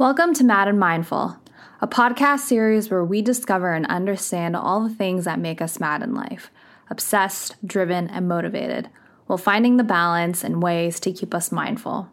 Welcome to Mad and Mindful, a podcast series where we discover and understand all the things that make us mad in life obsessed, driven, and motivated, while finding the balance and ways to keep us mindful,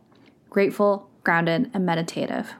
grateful, grounded, and meditative.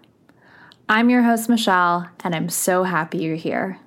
I'm your host, Michelle, and I'm so happy you're here.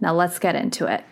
Now let's get into it.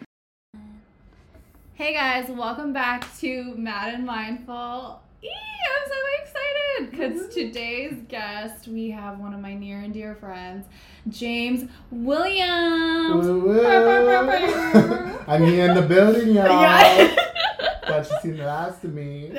Hey guys, welcome back to Mad and Mindful. Eee, I'm so excited because mm-hmm. today's guest, we have one of my near and dear friends, James Williams. I'm here in the building, y'all. Yeah. Thought you seen the last of me.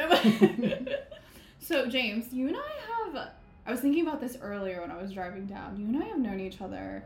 so, James, you and I have. I was thinking about this earlier when I was driving down. You and I have known each other,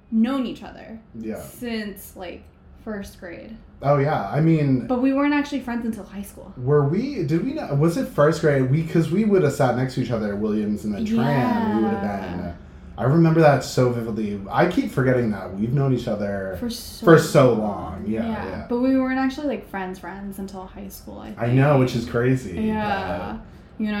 known each other Yeah. since like first grade, Oh yeah. I mean, but we weren't actually friends until high school. were we? Did we? Not, was it first grade? We because we would have sat next to each other at Williams in the tram. We would have Yeah. been. I remember that so vividly. I keep forgetting that we've known each other For so, for so long. Yeah, yeah. But we weren't actually like friends, friends until high school. I, I know, which is crazy. Yeah. You and I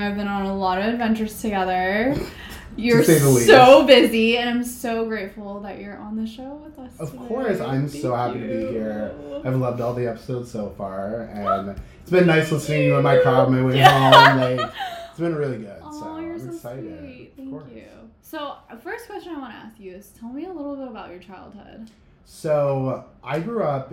have been on a lot of adventures together. You're say the least. so busy, and I'm so grateful that you're on the show with us. Of today. course, I'm so Thank happy to be here. I've loved all the episodes so far, and it's been nice listening to you in my car on my way home. Like, it's been really good. Oh, so you're I'm so excited. sweet. Thank you. So, uh, first question I want to ask you is tell me a little bit about your childhood. So I grew up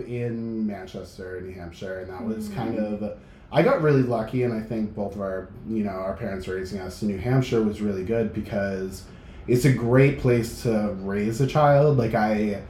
in Manchester, New Hampshire, and that was Mhm. kind of. I got really lucky, and I think both of our, you know, our parents raising us in New Hampshire was really good because it's a great place to raise a child. Like I,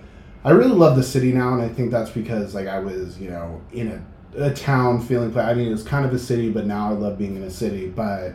I really love the city now, and I think that's because like I was, you know, in a, a town feeling. I mean, it was kind of a city, but now I love being in a city. But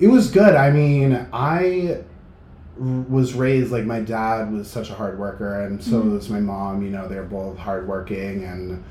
it was good. I mean, I was raised like my dad was such a hard worker and so Mhm. was my mom you know they're both hardworking and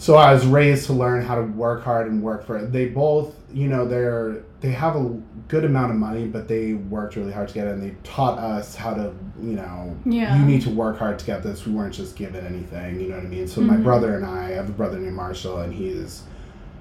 so i was raised to learn how to work hard and work for it they both you know they're they have a good amount of money but they worked really hard to get it and they taught us how to you know Yeah. you need to work hard to get this we weren't just given anything you know what i mean so my Mhm. brother and i, I have a brother named marshall and he's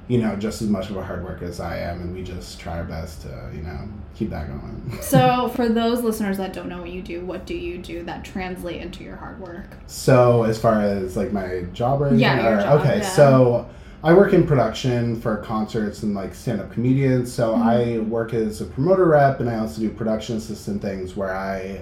you know just as much of a hard worker as i am and we just try our best to you know keep that going So, for those listeners that don't know what you do, what do you do that translate into your hard work? So as far as like my job or anything, Yeah, or- job, okay, yeah. so I work in production for concerts and like stand-up comedians. So Mm-hmm. I work as a promoter rep, and I also do production assistant things where I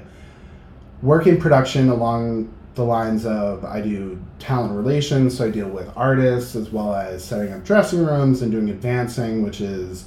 work in production along the lines of I do talent relations, so I deal with artists as well as setting up dressing rooms and doing advancing, which is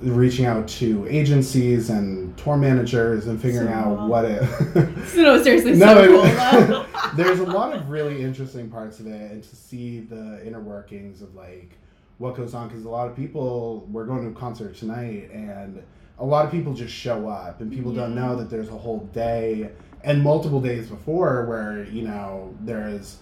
reaching out to agencies and tour managers and figuring So out what it No, seriously, No, so cool. there's a lot of really interesting parts of it and to see the inner workings of like what goes on because a lot of people we're going to a concert tonight and a lot of people just show up and people don't know that there's a whole day and multiple days before where you know there's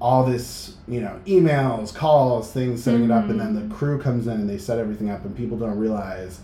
all this you know emails calls things setting it up and then the mm-hmm. crew comes in and they set everything up and people don't realize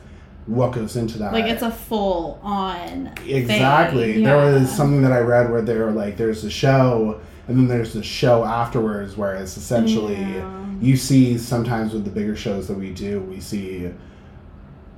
what goes into that like, it's a full on. Exactly. There was something that I read where they were like, there's a show, and then there's the show afterwards, where it's essentially Yeah. you see sometimes with the bigger shows that we do, we see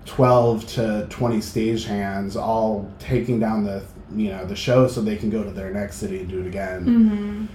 12 to 20 stage hands all taking down the you know the show so they can go to their next city and do it again Mhm.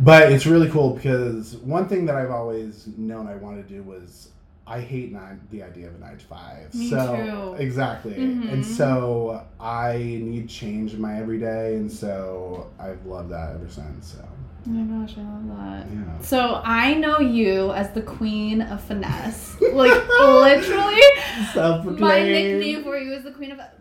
but it's really cool because one thing that I've always known I want to do was I hate nine, the idea of a nine to five. Me so too. exactly, Mhm. and so I need change in my everyday, and so I've loved that ever since. So Oh my gosh, I love that. yeah, So I know you as the queen of finesse. Like literally, my nickname for you is the queen of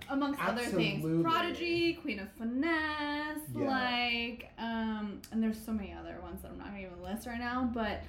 amongst other things. Prodigy, queen of finesse, Yeah. like um and there's so many other ones that I'm not gonna even list right now, but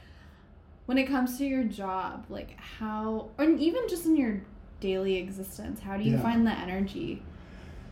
when it comes to your job, like how and even just in your daily existence, how do you Yeah. find the energy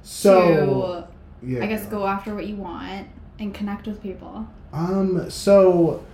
So to yeah, I guess go after what you want and connect with people? Um, so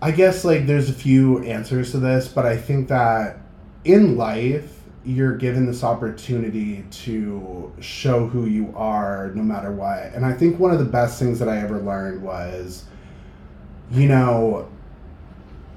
I guess like there's a few answers to this, but I think that in life you're given this opportunity to show who you are no matter what. And I think one of the best things that I ever learned was you know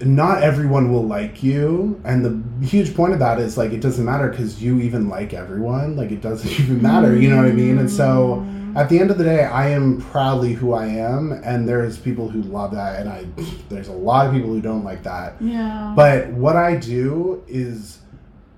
not everyone will like you and the huge point of that is like it doesn't matter because you even like everyone like it doesn't even matter you know what i mean and so. At the end of the day i am proudly who i am and there's people who love that and i there's a lot of people who don't like that Yeah. but what i do is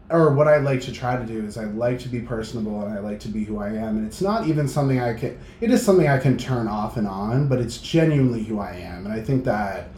or what i like to try to do is i like to be personable and i like to be who i am and it's not even something i can it is something i can turn off and on but it's genuinely who i am and i think that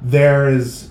there's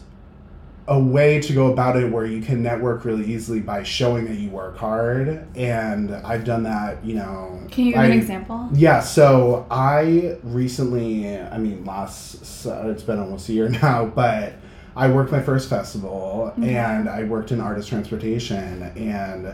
a way to go about it where you can network really easily by showing that you work hard and i've done that you know Can you give an example? yeah, so I recently, I mean, last, it's been almost a year now, but I worked my first festival Okay. and I worked in artist transportation. And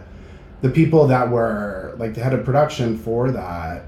the people that were, like, the head of production for that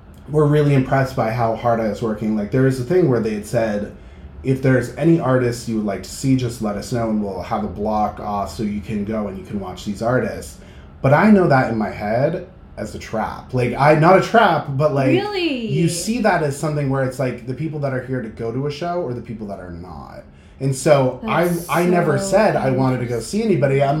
were really impressed by how hard I was working. Like, there was a thing where they had said, if there's any artists you would like to see, just let us know and we'll have a block off so you can go and you can watch these artists. But I know that in my head as a trap. Like I not a trap, but like really? you see that as something where it's like the people that are here to go to a show or the people that are not. And so That's I I never said I wanted to go see anybody. I'm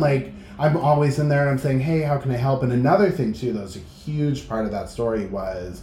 like I'm always in there and I'm saying, "Hey, how can I help?" And another thing too that was a huge part of that story was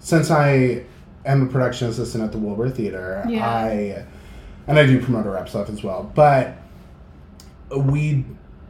since I am a production assistant at the Wilbur Theater, Yeah. I and I do promoter rep stuff as well. But we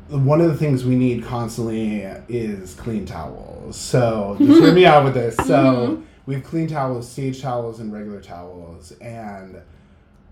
one of the things we need constantly is clean towels. So just hear me out with this. So Mhm. we have clean towels, stage towels, and regular towels. And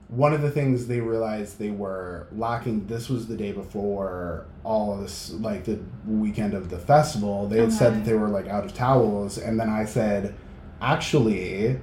one of the things they realized they were lacking. This was the day before all of this, like the weekend of the festival. They had said that they were like out of towels, and then I said, actually,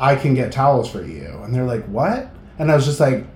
I can get towels for you. And they're like, what? And I was just like,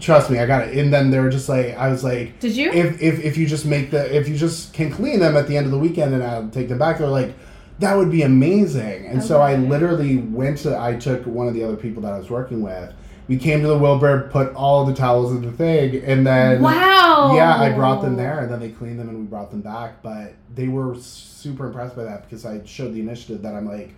trust me, I got it. And then they were just like, I was like, Did you? if, if if you just make the if you just can clean them at the end of the weekend and I'll take them back, they're like, that would be amazing. And so I literally went to I took one of the other people that I was working with. We came to the Wilbur, put all the towels in the thing, and then wow. yeah, I brought them there, and then they cleaned them and we brought them back. But they were super impressed by that because I showed the initiative that I'm like,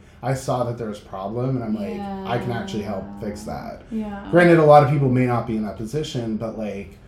I saw that there was a problem, and I'm like, I can actually help fix that. Yeah. Granted, a lot of people may not be in that position, but like,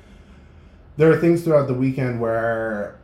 there are things throughout the weekend where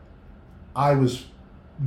I was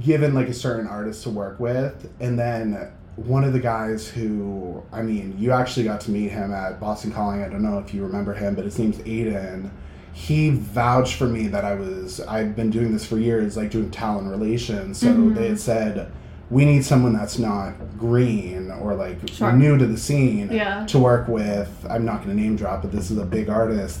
given like a certain artist to work with, and then one of the guys who, I mean, you actually got to meet him at Boston Calling. I don't know if you remember him, but his name's Aiden. He vouched for me that I was, I've been doing this for years, like doing talent relations. So Mhm. they had said, we need someone that's not green or like Sure. new to the scene Yeah. to work with. I'm not going to name drop, but this is a big artist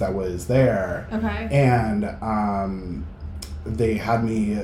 that was there, Okay. and um, they had me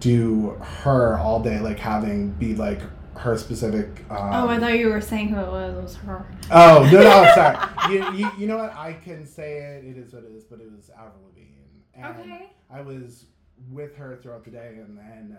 do her all day, like having be like her specific. Um, oh, I thought you were saying who it was. It was her. Oh no no sorry. you, you, you know what? I can say it. It is what it is. But it was Avril Lavigne. And Okay. I was with her throughout the day, and then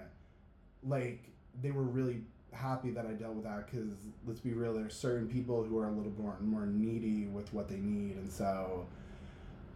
like they were really happy that I dealt with that because let's be real, there's certain people who are a little more more needy with what they need, and so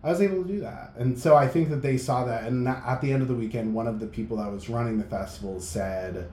I was able to do that. And so I think that they saw that, and at the end of the weekend, one of the people that was running the festival said.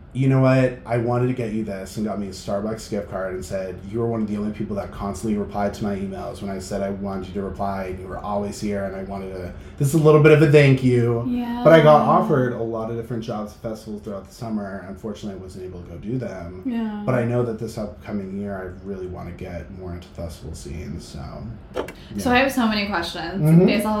You know what? I wanted to get you this and got me a Starbucks gift card and said, You were one of the only people that constantly replied to my emails when I said I wanted you to reply and you were always here and I wanted to. This is a little bit of a thank you. Yeah. But I got offered a lot of different jobs at festivals throughout the summer. Unfortunately, I wasn't able to go do them. Yeah. But I know that this upcoming year, I really want to get more into festival scenes. So, So I have so many questions Mhm. based on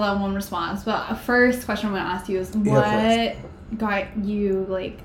that one response. But first question I'm gonna ask you is Yeah, what got you like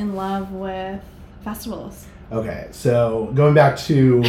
in love with festivals? okay. So going back to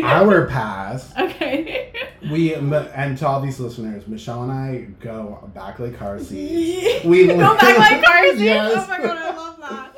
our past, Okay. we and to all these listeners, Michelle and I go back like car seats. We go li- back like cars. Yes. Oh my god, I love that.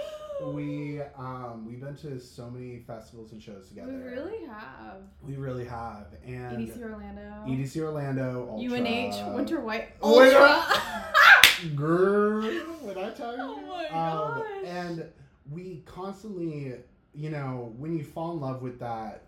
We um we've been to so many festivals and shows together. We really have. We really have. And EDC Orlando. EDC Orlando, Ultra. UNH Winter White Oh my Ultra. Girl, when I tell you. Oh my um, gosh. and we constantly, you know, when you fall in love with that.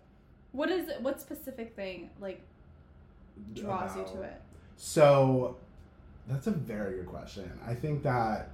what is it? What specific thing like draws you to it? So, that's a very good question. I think that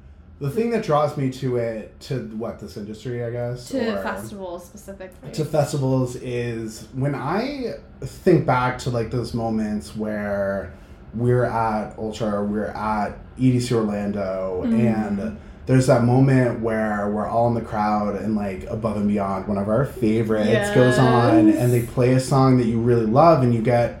the thing that draws me to it to what this industry i guess to festivals specifically. to festivals is when I think back to like those moments where we're at Ultra, we're at EDC Orlando, Mhm. and there's that moment where we're all in the crowd and like above and beyond, one of our favorites goes on, and they play a song that you really love, and you get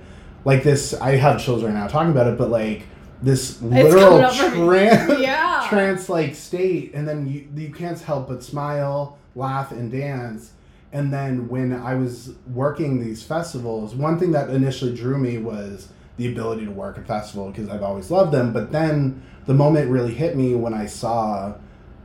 like this. I have chills right now talking about it, but like this literal coming up for me. trance, Yeah. trance like state, and then you you can't help but smile, laugh, and dance. And then when I was working these festivals, one thing that initially drew me was the ability to work a festival because I've always loved them. But then the moment really hit me when I saw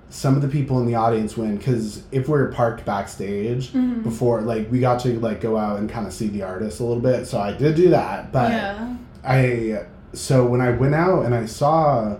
some of the people in the audience win because if we are parked backstage Mhm. before like we got to like go out and kind of see the artist a little bit so i did do that but yeah. I so when I went out and I saw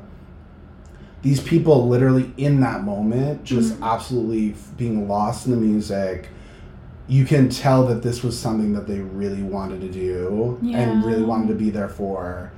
these people literally in that moment just Mhm. absolutely being lost in the music you can tell that this was something that they really wanted to do and really wanted to be there for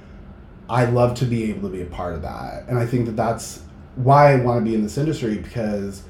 i love to be able to be a part of that and i think that that's why i want to be in this industry because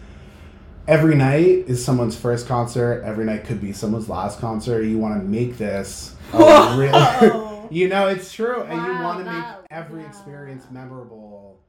every night is someone's first concert every night could be someone's last concert you want to make this a Whoa. real you know it's true and you want to that- make every yeah. experience memorable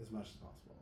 as much as possible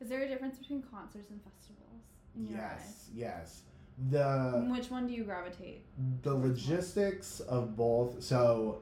Is there a difference between concerts and festivals? Yes yes the? Which one do you gravitate? the logistics of both so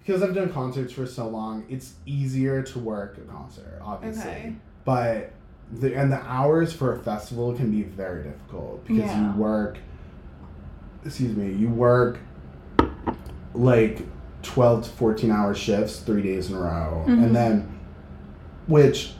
because i've done concerts for so long it's easier to work a concert obviously Okay. but the and the hours for a festival can be very difficult because Yeah. you work excuse me you work like 12 to 14 hour shifts three days in a row Mhm. and then which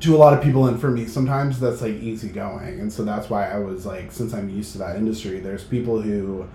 to a lot of people and for me sometimes that's like easy going. And so that's why i was like since i'm used to that industry there's people who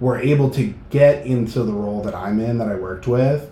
were able to get into the role that i'm in that i worked with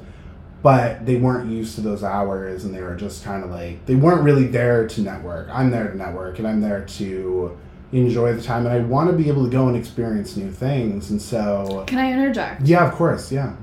but they weren't used to those hours and they were just kind of like they weren't really there to network. I'm there to network and i'm there to enjoy the time and i want to be able to go and experience new things. And so Can I interject? yeah of course yeah.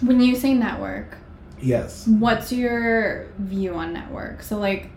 When you say network, yes what's your view on network? So, like,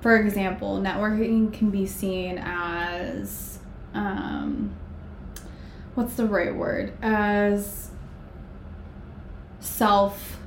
for example, networking can be seen as, um, what's the right word? As self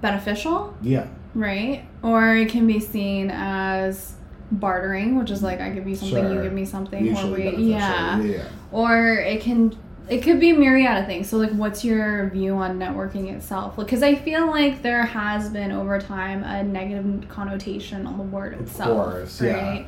beneficial, yeah right? Or it can be seen as bartering, which is like I give you something, you give me something, or we, yeah. yeah or it can it could be a myriad of things so like what's your view on networking itself because i feel like there has been over time a negative connotation on the word itself Of course, yeah. right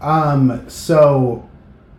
Um, so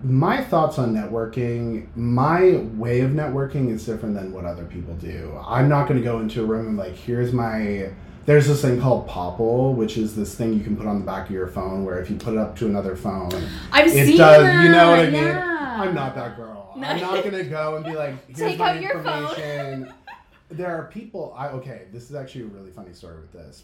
my thoughts on networking, my way of networking is different than what other people do. I'm not going to go into a room and like, here's my. There's this thing called Popl, which is this thing you can put on the back of your phone, where if you put it up to another phone, i've it seen does. that You know what I mean? yeah. I'm not that girl. No. I'm not gonna go and be like, here's Take my out your phone. information. there are people. I okay. This is actually a really funny story with this,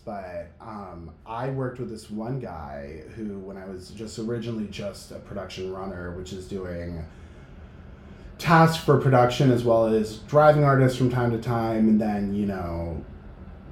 but um, I worked with this one guy who, when I was just originally just a production runner, which is doing tasks for production as well as driving artists from time to time, and then you know.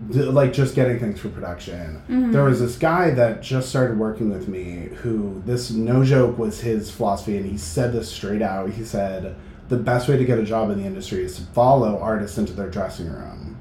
Like just getting things for production. Mhm. There was this guy that just started working with me who this no joke was his philosophy and he said this straight out. He said the best way to get a job in the industry is to follow artists into their dressing room.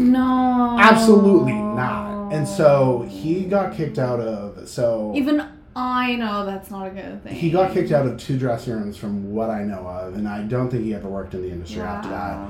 no Absolutely not. And so he got kicked out of so even i know that's not a good thing he got kicked out of two dressing rooms from what I know of and I don't think he ever worked in the industry after that.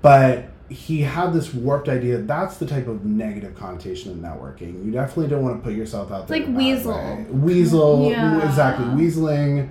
But he had this warped idea. That's the type of negative connotation of networking. You definitely don't want to put yourself out there. Like in a bad weasel. way. Weasel. Yeah. Exactly. Weaseling.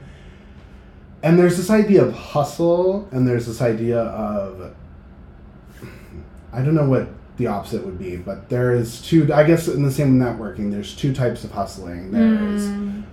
And there's this idea of hustle, and there's this idea of. I don't know what the opposite would be, but there is two. I guess in the same networking, there's two types of hustling. There's. Mm.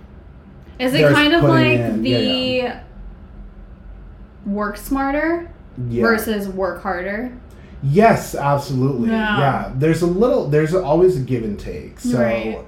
Is it kind of like in- the yeah, work smarter Yeah. versus work harder? Yes, absolutely. Yeah. Yeah. There's a little there's always a give and take. So Right.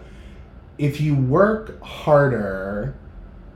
if you work harder,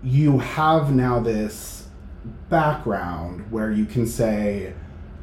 you have now this background where you can say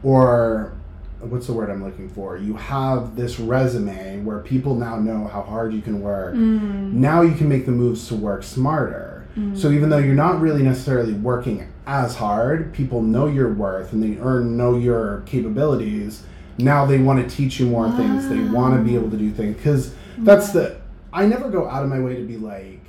or what's the word I'm looking for? You have this resume where people now know how hard you can work. Mm. Now you can make the moves to work smarter. Mm. So even though you're not really necessarily working as hard, people know your worth and they earn know your capabilities. Now they want to teach you more things. They want to be able to do things because that's the. Mm. I never go out of my way to be like,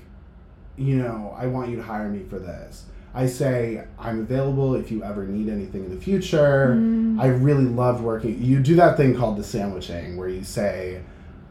you know, I want you to hire me for this. I say I'm available if you ever need anything in the future. Mm. I really loved working. You do that thing called the sandwiching where you say,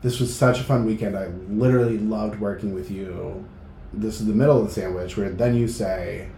"This was such a fun weekend. I literally loved working with you." This is the middle of the sandwich where then you say,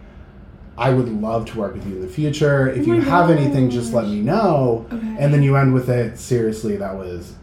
"I would love to work with you in the future. Oh if Oh you have anything, just let me know." Okay. And then you end with it. Seriously, that was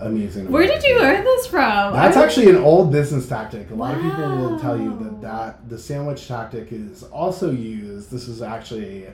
amazing. Where did you learn this from? that's actually an old business tactic. A lot of people will tell you that, that the sandwich tactic is also used. This is actually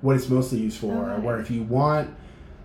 what it's mostly used for. Okay. Where if you want,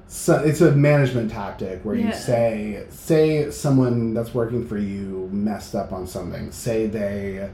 so it's a management tactic where Yeah. you say, say someone that's working for you messed up on something. Say they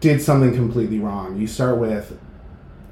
did something completely wrong. You start with,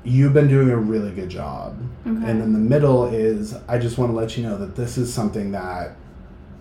you've been doing a really good job. Okay. And then the middle is, I just want to let you know that this is something that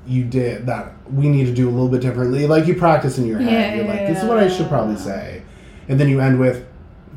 you did that we need to do a little bit differently. Like you practice in your head. Yeah, You're like, this is what I should probably say. And then you end with,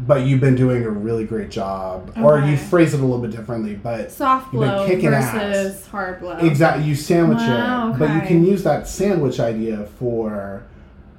but you've been doing a really great job. Or you phrase it a little bit differently, but soft blow kicking versus ass. hard blow. exactly you sandwich Wow, it. But you can use that sandwich idea for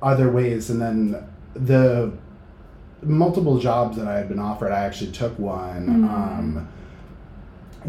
other ways. And then the multiple jobs that I had been offered, I actually took one. Mhm. Um,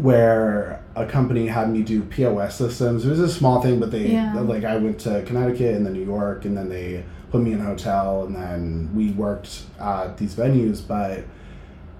where a company had me do POS systems. It was a small thing, but they Yeah. like I went to Connecticut and then New York, and then they put me in a hotel, and then we worked at these venues. But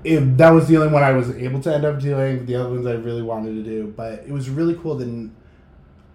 it, that was the only one I was able to end up doing. The other ones I really wanted to do, but it was really cool. Then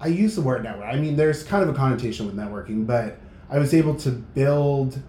I use the word network. I mean, there's kind of a connotation with networking, but I was able to build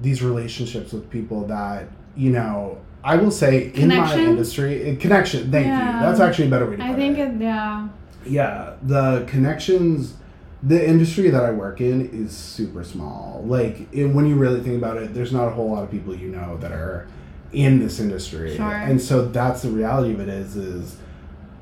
these relationships with people that you know. I will say in my industry, uh, connection. Thank Yeah. you. That's actually a better way to put I think it. it, yeah. Yeah, the connections, the industry that I work in is super small. Like it, when you really think about it, there's not a whole lot of people you know that are in this industry, Sure. and so that's the reality of it. Is is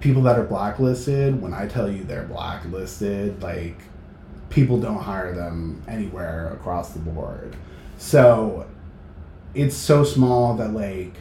people that are blacklisted. When I tell you they're blacklisted, like people don't hire them anywhere across the board. So it's so small that like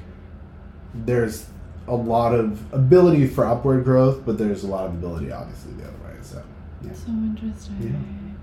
there's a lot of ability for upward growth, but there's a lot of ability obviously the other way. So yeah. So interesting.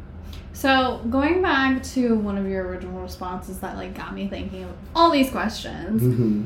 So going back to one of your original responses that like got me thinking of all these questions. hmm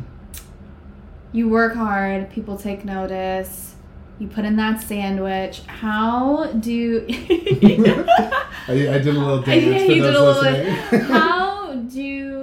You work hard, people take notice, you put in that sandwich. How do I, I did a little dance Yeah, for those a little listening. How do you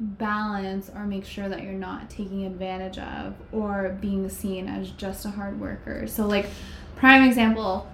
balance or make sure that you're not taking advantage of or being seen as just a hard worker? So, like, prime example,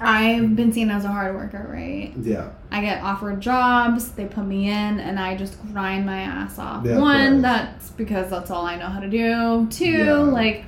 I've been seen as a hard worker, right? yeah, I get offered jobs, they put me in, and I just grind my ass off. Yeah, One, course. that's because that's all I know how to do. Two, Yeah. like,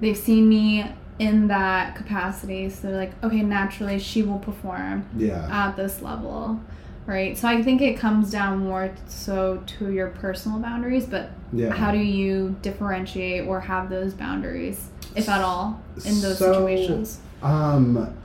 they've seen me in that capacity, so they're like, okay, naturally, she will perform yeah, at this level right so i think it comes down more so to your personal boundaries but yeah. how do you differentiate or have those boundaries if at all in those So, situations Um,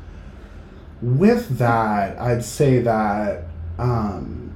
with that, I'd say that um,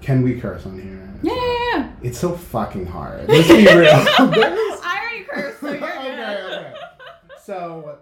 can we curse on here? yeah yeah, yeah. It's so fucking hard. Let's be real. I already cursed so you're good Okay, okay. So,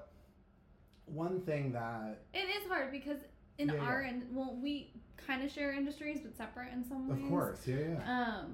one thing that, it is hard because in Yeah, our in well we kind of share industries but separate in some ways of course, yeah, yeah. um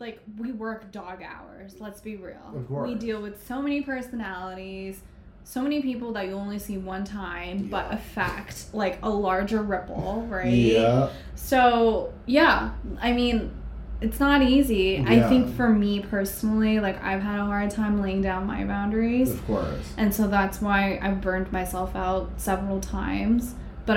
like we work dog hours let's be real Of course. we deal with so many personalities so many people that you only see one time but affect like a larger ripple right Yeah, so yeah i mean it's not easy Yeah. i think for me personally like i've had a hard time laying down my boundaries of course. and so that's why I've burned myself out several times. But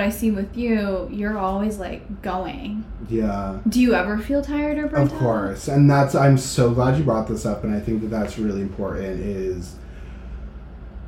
I see with you, you're always like going. Yeah. Do you ever feel tired or burnt out? Of out? course, and that's I'm so glad you brought this up, and I think that that's really important. Is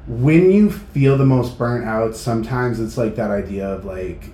when you feel the most burnt out, sometimes it's like that idea of like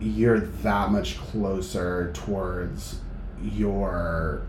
you're that much closer towards your,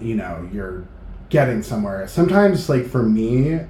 you know, you're getting somewhere. Sometimes, like for me,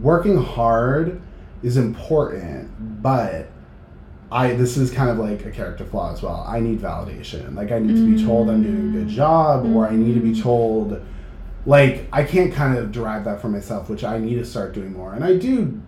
working hard is important, but I this is kind of like a character flaw as well. I need validation. Like I need to be told I'm doing a good job, or I need to be told like I can't kind of derive that from myself, which I need to start doing more. And I do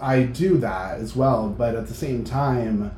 I do that as well, but at the same time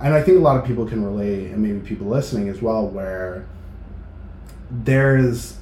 and I think a lot of people can relate and maybe people listening as well where there's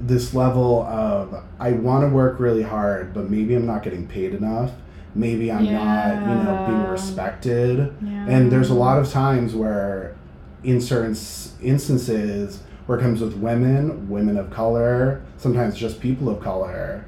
this level of I want to work really hard, but maybe I'm not getting paid enough. Maybe I'm not, you know, being respected. Yeah. And there's a lot of times where, in certain instances, where it comes with women, women of color, sometimes just people of color,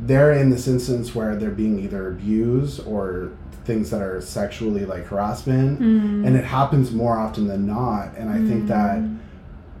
they're in this instance where they're being either abused or things that are sexually like harassment. Mm. And it happens more often than not. And I think that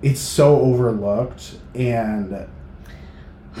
it's so overlooked and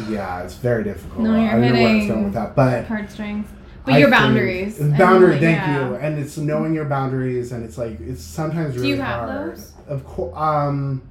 yeah, it's very difficult. No, you're I don't know where it's going with that. But heartstrings. But I your boundaries. Boundary, like, thank yeah. you. And it's knowing your boundaries, and it's like it's sometimes really Do you have hard. those? Of course, um,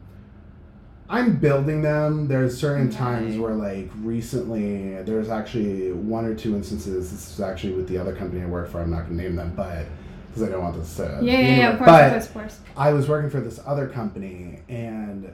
I'm building them. There's certain times where, like, recently, there's actually one or two instances. This is actually with the other company I work for. I'm not gonna name them, but because I don't want this to. Yeah, yeah, yeah, of course, but of course, of course. I was working for this other company and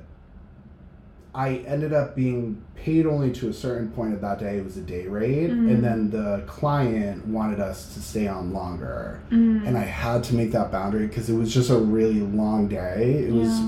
I ended up being paid only to a certain point of that day. It was a day rate. Mhm. And then the client wanted us to stay on longer. Mm. And I had to make that boundary because it was just a really long day. It was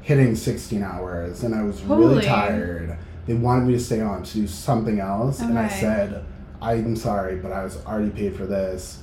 hitting 16 hours and I was Holy. really tired. They wanted me to stay on to do something else. And I said, I'm sorry, but I was already paid for this.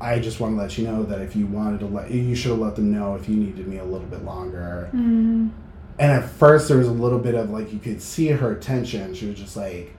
I just want to let you know that if you wanted to let, you should have let them know if you needed me a little bit longer. Mm. And at first, there was a little bit of like, you could see her tension. She was just like,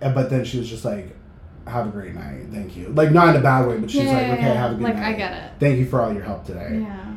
but then she was just like, have a great night. Thank you. Like, not in a bad way, but she's Yeah, like, okay, yeah. have a good night. Like, night. I get it. Thank you for all your help today. Yeah.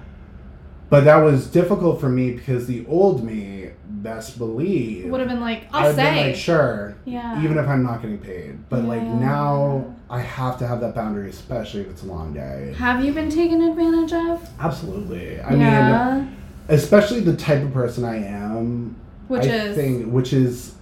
But that was difficult for me because the old me, best believe, Would have been like, I'd I'll been like, sure, yeah. even if I'm not getting paid. But like now, I have to have that boundary, especially if it's a long day. Have you been taken advantage of? Absolutely. I mean, yeah. Especially the type of person I am. Which I is. think, which is,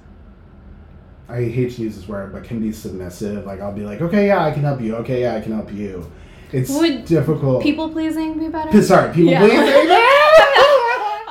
I hate to use this word, but can be submissive. Like I'll be like, okay, yeah, I can help you. Okay, yeah, I can help you. It's Would difficult. People pleasing be better? Sorry, people Yeah. pleasing.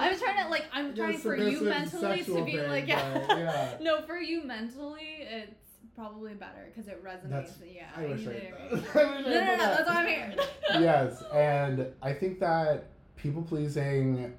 I was trying to like I'm trying Yes, for you mentally to be thing, like yeah. yeah. no, for you mentally, it's probably better because it resonates. That's- yeah. I wish I did it. that. No, no, no, that's why I'm here. yes, and I think that people pleasing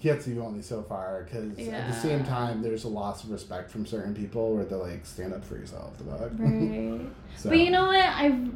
gets you only so far because at the same time, there's a loss of respect from certain people where they're like, stand up for yourself. Dog. Right. so, But you know what? I've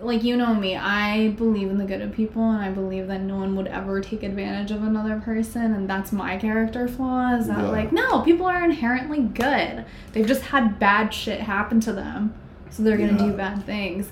like you know me. I believe in the good of people, and I believe that no one would ever take advantage of another person, and that's my character flaw. Is that Yeah. like no, people are inherently good. They've just had bad shit happen to them, so they're gonna do bad things.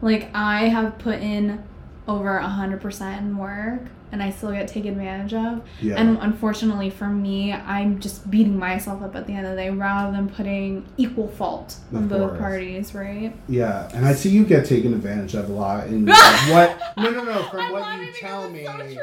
Like I have put in over a hundred percent in work, and I still get taken advantage of. yeah. And unfortunately for me, I'm just beating myself up at the end of the day rather than putting equal fault on Of both course. parties, right? yeah, and I see you get taken advantage of a lot in what? No, no, no. From I'm what you tell me, so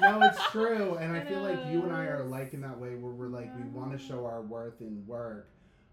no, it's true, and I I feel like you and I are alike in that way, where we're like we want to show our worth in work,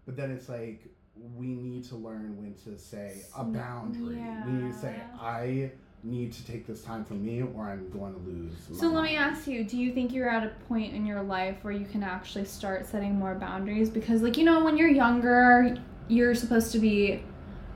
but then it's like we need to learn when to say a boundary. We need to say. I need to take this time for me, or I'm going to lose. So let me ask you, do you think you're at a point in your life where you can actually start setting more boundaries? Because like, you know, when you're younger, you're supposed to be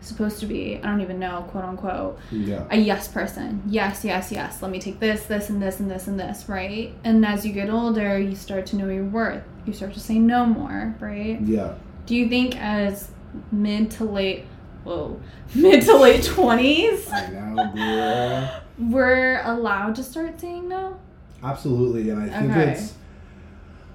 supposed to be, I don't even know, quote unquote, Yeah. a yes person. Yes, yes, yes. Let me take this, this, and this, and this, and this, right? And as you get older, you start to know your worth. You start to say no more, right? Yeah. Do you think as mid to late, whoa, mid to late 20s, I know, we're allowed to start saying no? Absolutely, and I think Okay. it's.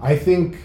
I think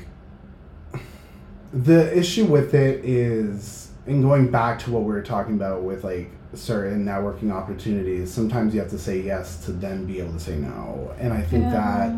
the issue with it is, and going back to what we were talking about with like certain networking opportunities, sometimes you have to say yes to then be able to say no, and I think that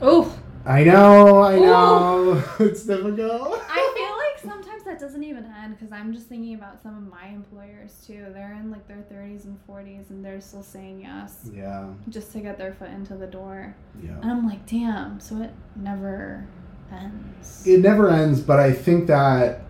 Oh, I know, I know, it's difficult. I feel like sometimes that doesn't even end because I'm just thinking about some of my employers too. They're in like their 30s and 40s and they're still saying yes Yeah, just to get their foot into the door. yeah. And I'm like, damn, so it never ends. it never ends but i think that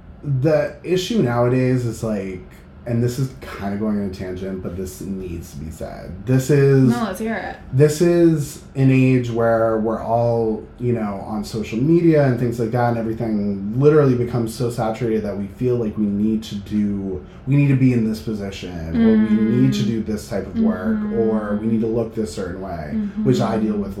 the issue nowadays is like and this is kind of going on a tangent but this needs to be said. This is No, let's hear it. this is an age where we're all you know on social media and things like that and everything literally becomes so saturated that we feel like we need to do we need to be in this position or we mm-hmm. need to do this type of work mm-hmm. or we need to look this certain way mm-hmm. which i deal with a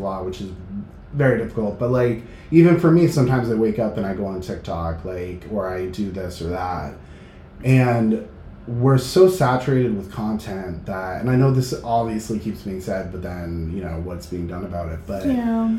lot which is very difficult. But like even for me sometimes i wake up and i go on tiktok like or i do this or that. And we're so saturated with content that and i know this obviously keeps being said but then you know what's being done about it. But Yeah.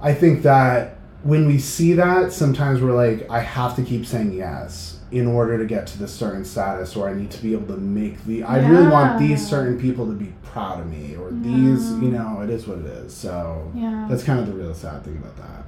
i think that when we see that sometimes we're like i have to keep saying yes in order to get to this certain status or i need to be able to make the i really want these certain people to be proud of me or these you know it is what it is. So Yeah. that's kind of the real sad thing about that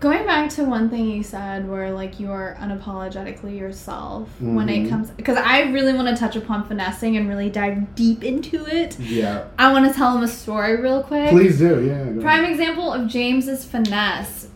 Going back to one thing you said, where like you are unapologetically yourself when it Mhm. comes, because I really want to touch upon finessing and really dive deep into it. yeah I want to tell him a story real quick. please do yeah Prime example of James's finesse.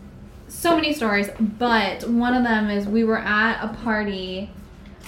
So many stories, but one of them is we were at a party,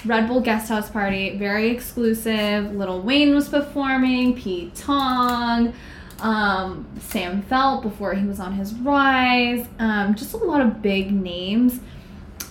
Red Bull guest house party, very exclusive. Lil Wayne was performing, Pete Tong, um, Sam Feldt before he was on his rise, um, just a lot of big names.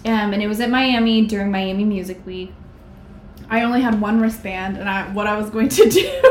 Um, and it was at Miami during Miami Music Week. I only had one wristband, and I what I was going to do.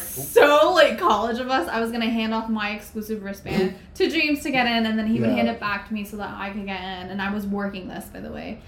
so like college of us. I was gonna hand off my exclusive wristband to James to get in, and then he would Yeah. hand it back to me so that I could get in. And I was working this, by the way.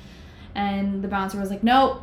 And the bouncer was like, "Nope."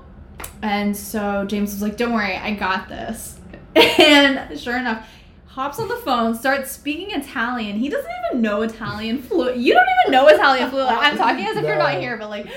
And so James was like, "Don't worry, I got this." And sure enough, hops on the phone, starts speaking Italian. He doesn't even know Italian fluent. You don't even know Italian fluent. I'm talking as if you're not here, but like,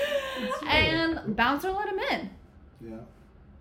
and bouncer let him in. yeah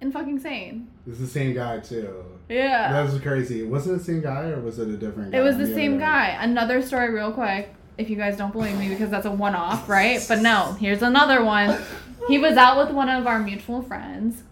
And fucking sane. it's the same guy too Yeah. That was crazy. Was it the same guy or was it a different guy? It was the same guy. Another story, real quick. If you guys don't believe me, because that's a one off, right? But no, here's another one. He was out with one of our mutual friends.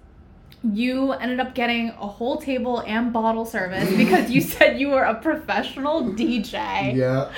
You ended up getting a whole table and bottle service because you said you were a professional DJ. Yeah.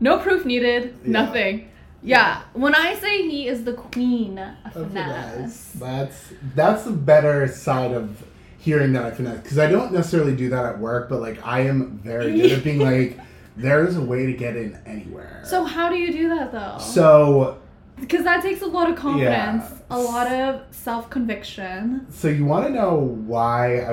No proof needed, Yeah. nothing. Yeah, when I say he is the queen of finesse. That's that's the better side of hearing that I finesse because I don't necessarily do that at work, but like I am very good at being like, there is a way to get in anywhere. So how do you do that though? So because that takes a lot of confidence, Yeah. a lot of self conviction. so you want to know why I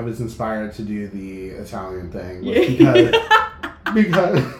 was inspired to do the Italian thing? Was because because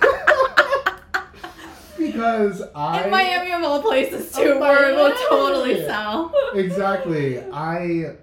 because I In Miami of all places too, where it will totally sell. exactly. I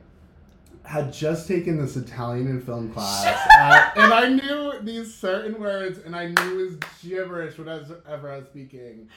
had just taken this Italian and film class, uh, and I knew these certain words, and I knew it was gibberish whenever I was speaking.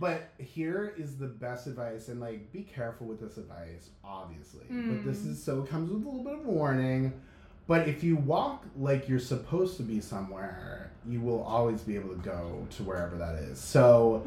But here is the best advice, and like, be careful with this advice, obviously. But this mm. is so comes with a little bit of warning. But if you walk like you're supposed to be somewhere, you will always be able to go to wherever that is. So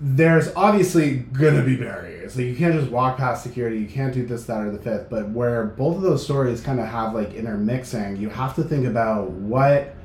there's obviously gonna be barriers. Like you can't just walk past security. You can't do this, that, or the fifth. But where both of those stories kind of have like intermixing, you have to think about what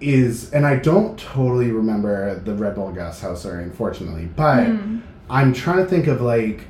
is. And I don't totally remember the Red Bull Guest House story, unfortunately. But Hmm. I'm trying to think of like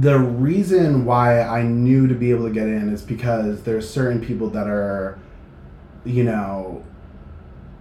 the reason why I knew to be able to get in is because there's certain people that are, you know,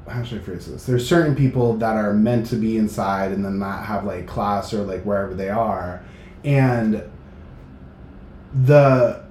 how should I phrase this? There's certain people that are meant to be inside and then not have like class or like wherever they are, and the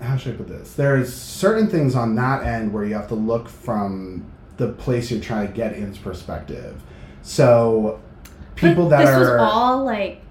how should I put this? There's certain things on that end where you have to look from the place you're trying to get in's perspective. So people But that this are was all like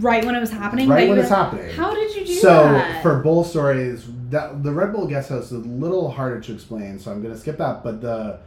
right when it was happening. right when it's were- happening. How did you do so that? So for both stories, that the Red Bull guest house is a little harder to explain, so I'm gonna skip that. But the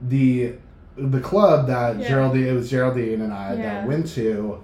the the club that Yeah. Geraldine it was Geraldine and I Yeah. that went to,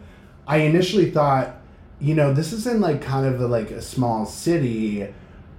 I initially thought, you know, this is in like kind of a, like a small city.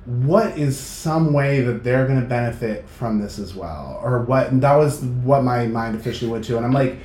What is some way that they're gonna benefit from this as well, or what? And that was what my mind officially went to, and I'm like.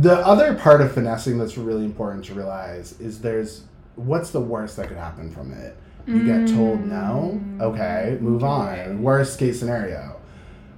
The other part of finessing that's really important to realize is there's what's the worst that could happen from it? You get told no, mm. okay, move Okay. on. Worst case scenario.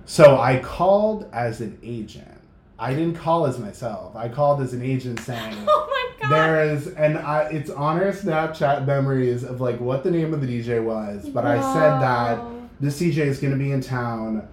So I called as an agent. I didn't call as myself. I called as an agent saying Oh. There is, and I, it's on our Snapchat memories of like what the name of the DJ was. But I said that this DJ is going to be in town.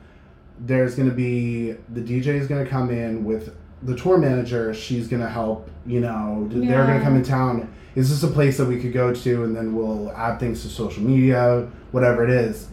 There's going to be the DJ is going to come in with the tour manager. She's going to help. You know, they're going to come in town. Is this a place that we could go to, and then we'll add things to social media, whatever it is.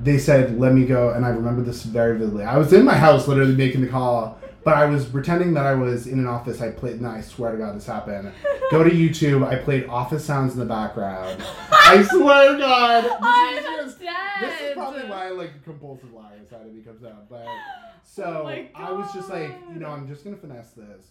They said, "Let me go," and I remember this very vividly. I was in my house, literally making the call, but I was pretending that I was in an office. I played, and I swear to God, this happened. Go to YouTube. I played office sounds in the background. I swear to God, this is I'm just dead. this is probably why like compulsive liar side of me comes out. But so Oh I was just like, you know, I'm just gonna finesse this.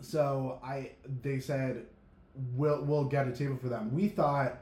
So I they said we'll we'll get a table for them. We thought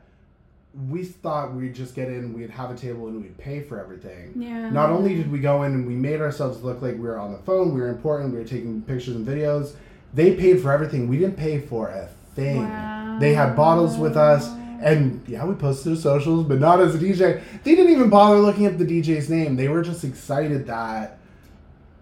we thought we'd just get in, we'd have a table and we'd pay for everything. Yeah. Not only did we go in and we made ourselves look like we were on the phone, we were important, we were taking pictures and videos. They paid for everything. We didn't pay for a thing. Wow. They had bottles with us, and yeah, we posted to socials, but not as a DJ. They didn't even bother looking up the DJ's name. They were just excited that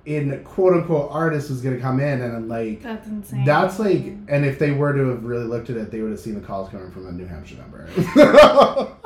in quote unquote artist was gonna come in and like That's insane. that's like and if they were to have really looked at it, they would have seen the calls coming from a New Hampshire number. so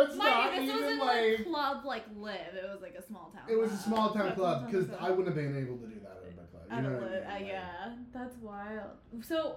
it's not you, this even wasn't like a club like live. It was like a small town. it was a small town club because I'm wouldn't have been able to do that at a big club. You know I mean? uh, yeah, that's wild. So,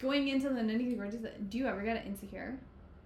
going into the nitty gritty, do you ever get insecure,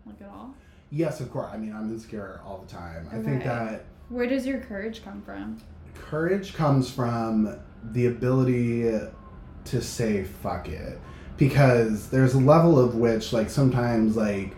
like at all? Yes, of course. I mean, I'm insecure all the time. I think that Where does your courage come from? Courage comes from the ability to say fuck it because there's a level of which like sometimes like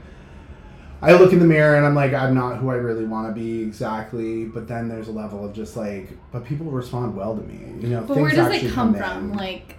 I look in the mirror and I'm like I'm not who I really want to be exactly but then there's a level of just like but people respond well to me you know But where does it come in. from? Like,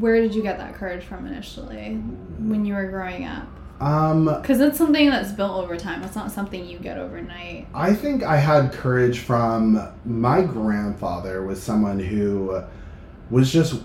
where did you get that courage from initially when you were growing up? Um Because it's something that's built over time. It's not something you get overnight. I think I had courage from my grandfather was someone who was just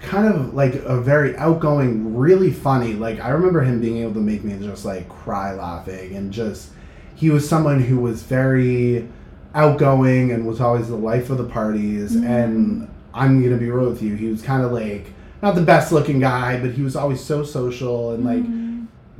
kind of like a very outgoing, really funny. Like I remember him being able to make me just like cry laughing and just he was someone who was very outgoing and was always the life of the parties Mhm. and I'm gonna be real with you, he was kind of like not the best looking guy, but he was always so social and like Mhm.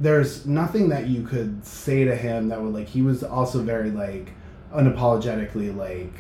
There's nothing that you could say to him that would like he was also very like unapologetically like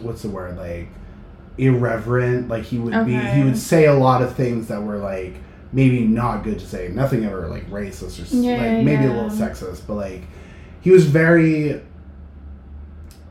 what's the word? Like irreverent. Like he would be he would say a lot of things that were like maybe not good to say. Nothing ever like racist or Yeah, like maybe a little sexist but like he was very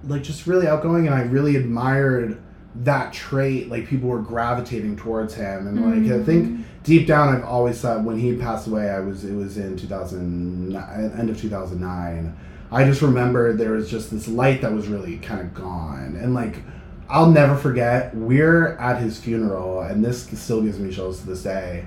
like just really outgoing and i really admired that trait. Like people were gravitating towards him and like i think Mhm. Deep down i've always thought when he passed away i was it was in 2000 end of 2009 i just remember there was just this light that was really kind of gone. And like i'll never forget we're at his funeral and this still gives me chills to this day.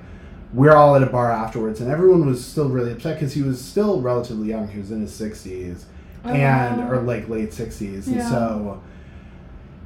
We're all at a bar afterwards and everyone was still really upset because he was still relatively young. He was in his 60s Oh, and wow. or like late 60s and so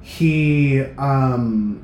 he um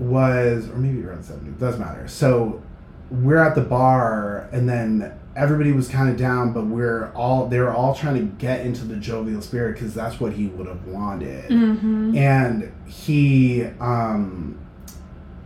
was or maybe around 70 doesn't matter so we're at the bar and then everybody was kind of down but we're all they were all trying to get into the jovial spirit because that's what he would have wanted Mhm. and he um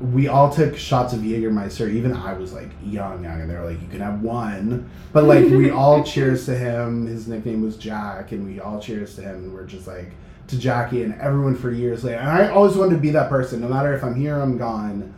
we all took shots of Jägermeister. Even I was like young, young, and they were like, "You can have one," but like we all cheers to him. His nickname was Jack, and we all cheers to him, and we're just like to Jackie and everyone for years later. And I always wanted to be that person, no matter if I'm here or I'm gone,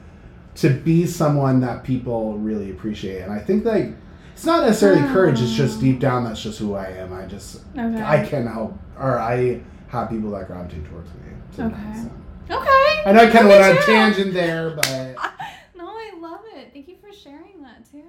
to be someone that people really appreciate. And I think like it's not necessarily courage; it's just deep down that's just who I am. I just Okay. I can help, or I have people that gravitate towards me. sometimes, Okay. so. Okay. I know I kind of went on a tangent there, but No, I love it. Thank you for sharing that too.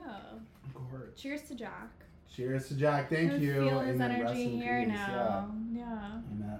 of course. Cheers to Jack. Cheers to Jack. Thank I you. feel his energy here peace. now. Yeah. Yeah. Amen.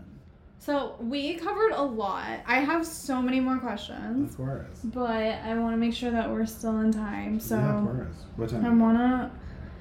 So we covered a lot. I have so many more questions, Of course. but I want to make sure that we're still in time. So yeah, of course. What time? I want to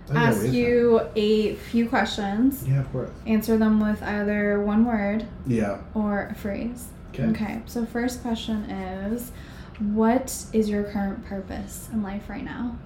Oh, ask have you a few questions. Yeah, of course. Answer them with either one word Yeah. or a phrase. Okay. Okay. So first question is, what is your current purpose in life right now?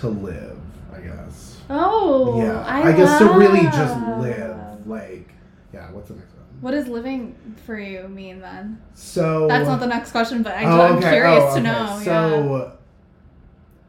To live. I guess. Oh, yeah, I, guess to really just live. Like, yeah. What's the next one? What does living for you mean then? So That's not the next question, but I, Oh, I'm okay. curious Oh, to okay. know. yeah. So,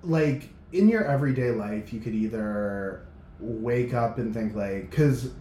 like in your everyday life, you could either wake up and think like, because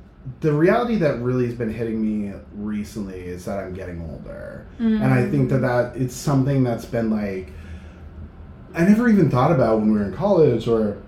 the reality that really has been hitting me recently is that I'm getting older, and I think that mm. that it's something that's been like I never even thought about when we were in college or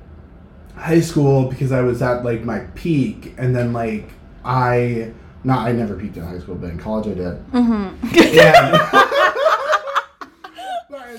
high school because I was at like my peak, and then like I. Not, I never peaked in high school, but in college I did. Mm-hmm.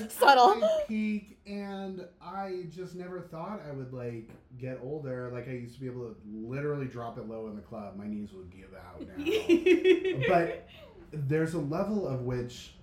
Subtle. peak, and I just never thought I would like get older. Like I used to be able to literally drop it low in the club. My knees would give out now. but there's a level of which,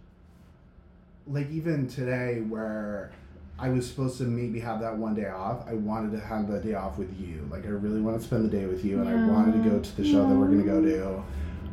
like even today, where I was supposed to maybe have that one day off. I wanted to have that day off with you. Like I really want to spend the day with you, and I wanted to go to the show that we're gonna go to.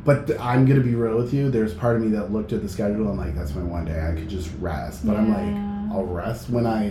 But th- I'm gonna be real with you. There's part of me that looked at the schedule and like that's my one day. I could just rest. But I'm like, I'll rest when I,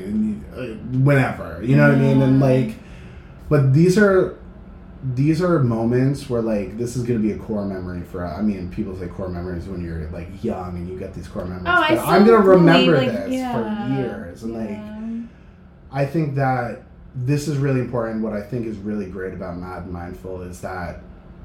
uh, whenever. You know what I mean? And like, but these are these are moments where like this is going to be a core memory for i mean people say core memories when you're like young and you get these core memories Oh, I going to remember like, this yeah, for years and like i think that this is really important. What i think is really great about mad mindful is that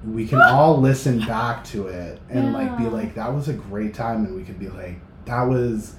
we can all listen back to it and like be like that was a great time and we could be like that was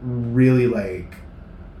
really like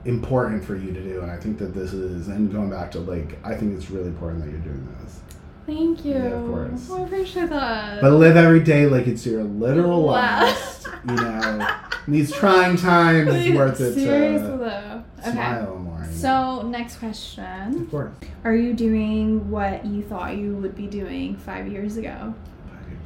important for you to do and i think that this is and going back to like i think it's really important that you're doing this Thank you. Yeah, of course. Oh, I appreciate that. but live every day like it's your literal Wow. last you know these trying times it's worth it Seriously to though. Okay. smile more? So next question: of course Are you doing what you thought you would be doing five years ago?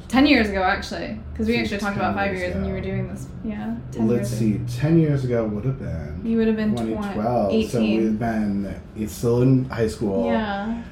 Ten years ago, actually, because we actually talked about five years years, and you were doing this. Yeah, ten let's years. see 10 years ago would have been You would have been 20, 2012 18. so we've been it's still in high school yeah.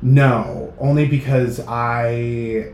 no only because i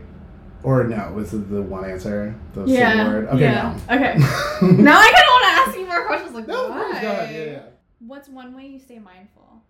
or no was it the one answer the Yeah. word okay yeah. Okay. now I kind of want to ask you more questions. Like, no why? yeah, yeah. What's one way you stay mindful?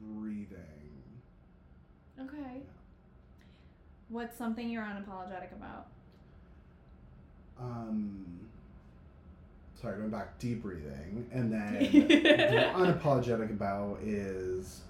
breathing Okay. What's something you're unapologetic about? um sorry going back deep breathing and then the unapologetic about is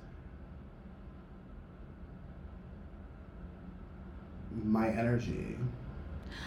my energy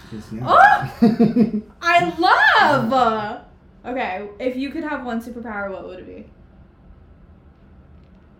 'Cause, yeah. Oh! I love. Okay, if you could have one superpower, what would it be?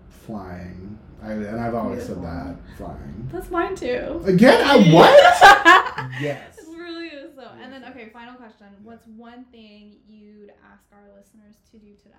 flying I, and i've always Beautiful. said that flying That's mine too. again i what yes It really is though. And then, okay, final question. What's one thing you'd ask our listeners to do today?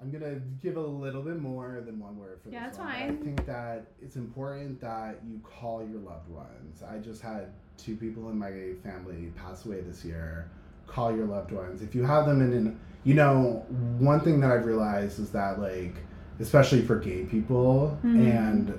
I'm gonna give a little bit more than one word for Yeah, this that's one. fine. I think that it's important that you call your loved ones. I just had two people in my family pass away this year. Call your loved ones. If you have them in an you know, one thing that I've realized is that like especially for gay people Mhm. and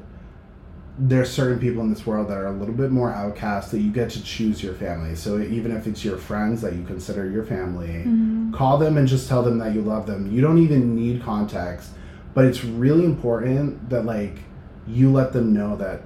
there's certain people in this world that are a little bit more outcast that you get to choose your family. So even if it's your friends that you consider your family, Mm-hmm. call them and just tell them that you love them. You don't even need context, but it's really important that like you let them know that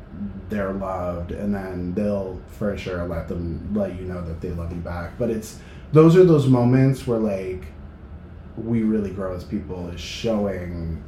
they're loved and then they'll for sure let them let you know that they love you back. But it's those are those moments where like we really grow as people is showing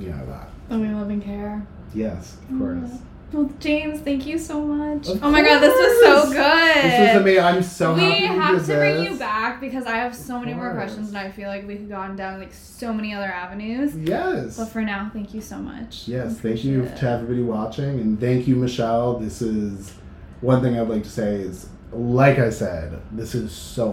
you know that. And we love and care. Yes, of mm-hmm. course. Well, James, thank you so much. Of oh my god, this was so good. This is amazing. I'm so we happy we have to bring you back because I have so many more questions and I feel like we could gone down like so many other avenues. Yes. But for now, thank you so much. Yes, thank you appreciate to everybody watching, and thank you, Michelle. This is one thing I'd like to say is, like I said, this is so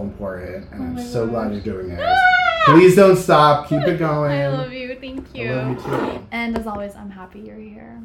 important, and Oh I'm so glad you're doing it. Ah! Please don't stop. Keep it going. I love you. Thank you. You. And as always, I'm happy you're here.